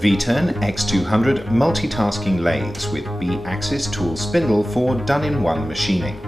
V-Turn X200 multitasking lathes with B-axis tool spindle for done-in-one machining.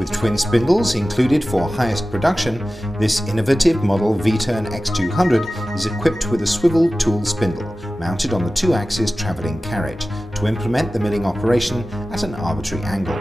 With twin spindles included for highest production, this innovative model V-Turn X200 is equipped with a swivel tool spindle mounted on the two-axis travelling carriage to implement the milling operation at an arbitrary angle.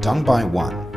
Done by one.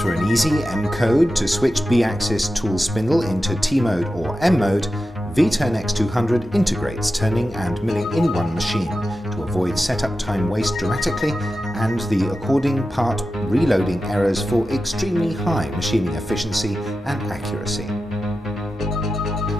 Through an easy M code to switch B-axis tool spindle into T mode or M mode, V-Turn X200 integrates turning and milling in one machine to avoid setup time waste dramatically and the according part reloading errors for extremely high machining efficiency and accuracy.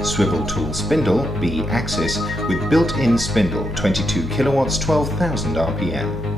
Swivel tool spindle, B axis, with built-in spindle, 22 kilowatts, 12,000 RPM.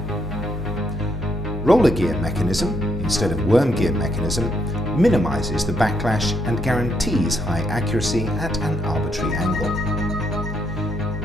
Roller gear mechanism, instead of worm gear mechanism, minimizes the backlash and guarantees high accuracy at an arbitrary angle.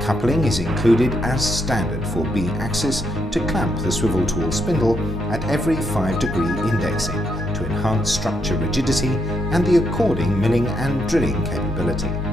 Coupling is included as standard for B-axis to clamp the swivel tool spindle at every 5 degree indexing to enhance structure rigidity and the according milling and drilling capability.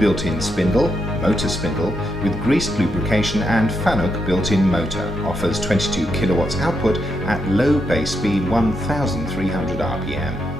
Built-in spindle, motor spindle, with greased lubrication and Fanuc built-in motor offers 22 kilowatts output at low base speed 1300 RPM.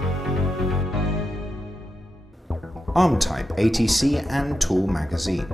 ARM-type ATC and tool magazine.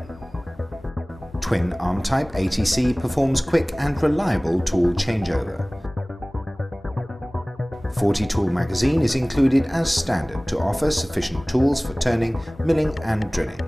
Twin ARM-type ATC performs quick and reliable tool changeover. 40 tool magazine is included as standard to offer sufficient tools for turning, milling and drilling.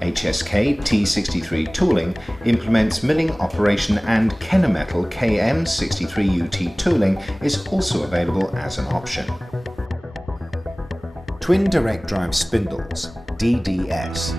HSK T63 tooling implements milling operation and Kennametal KM63UT tooling is also available as an option. Twin Direct Drive Spindles, DDS.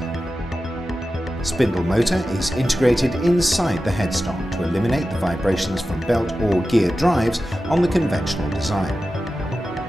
Spindle motor is integrated inside the headstock to eliminate the vibrations from belt or gear drives on the conventional design.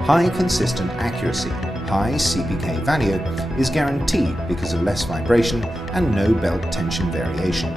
High consistent accuracy, high CPK value is guaranteed because of less vibration and no belt tension variation.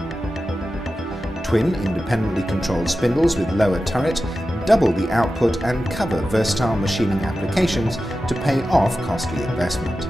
Twin independently controlled spindles with lower turret double the output and cover versatile machining applications to pay off costly investment.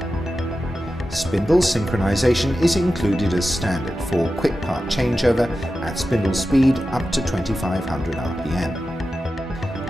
Spindle synchronization is included as standard for quick part changeover at spindle speed up to 2500 RPM.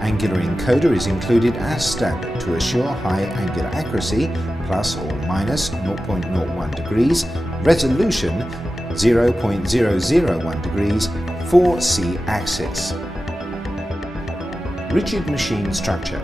Angular encoder is included as standard to assure high angular accuracy plus or minus 0.01 degrees, resolution 0.001 degrees for C axis rigid machine structure.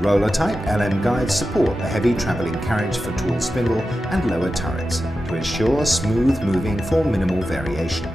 Roller type LM guides support the heavy travelling carriage for tool spindle and lower turrets to ensure smooth moving for minimal variation.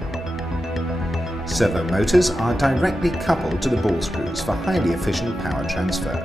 Servo motors are directly coupled to the ball screws for highly efficient power transfer.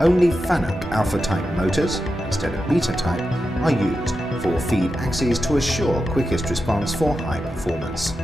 Only Fanuc alpha type motors, instead of beta type, are used for feed axes to assure quickest response for high performance.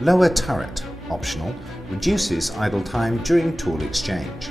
Lower turret optional, reduces idle time during tool exchange.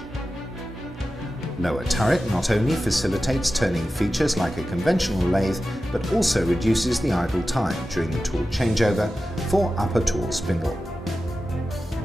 Lower turret not only facilitates turning features like a conventional lathe, but also reduces the idle time during the tool changeover for upper tool spindle.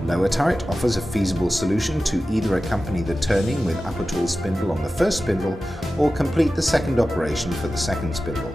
Lower turret offers a feasible solution to either accompany the turning with upper tool spindle on the first spindle or complete the second operation for the second spindle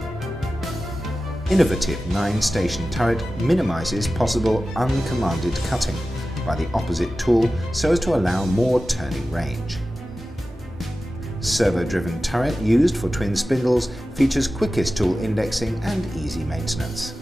innovative 9-station turret minimises possible uncommanded cutting by the opposite tool so as to allow more turning range. Servo-driven turret used for twin spindles features quickest tool indexing and easy maintenance.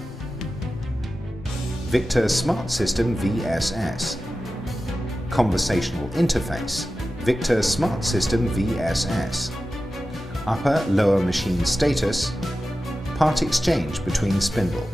Victor Smart System VSS Conversational Interface Victor Smart System VSS Upper Lower Machine Status part exchange between spindle.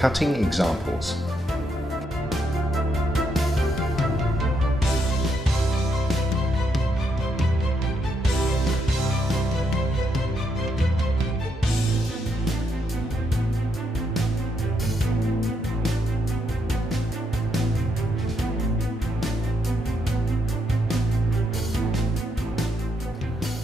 Cutting examples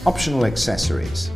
Optional accessories.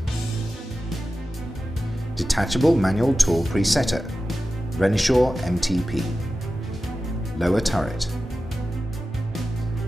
Detachable manual tool presetter. Renishaw MTP. Lower turret.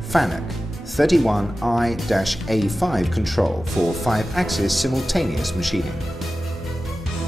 FANUC 31I-A5 control for 5-axis simultaneous machining.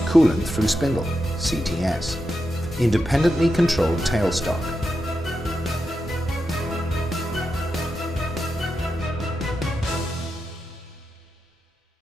Coolant through spindle, CTS. Independently controlled tailstock.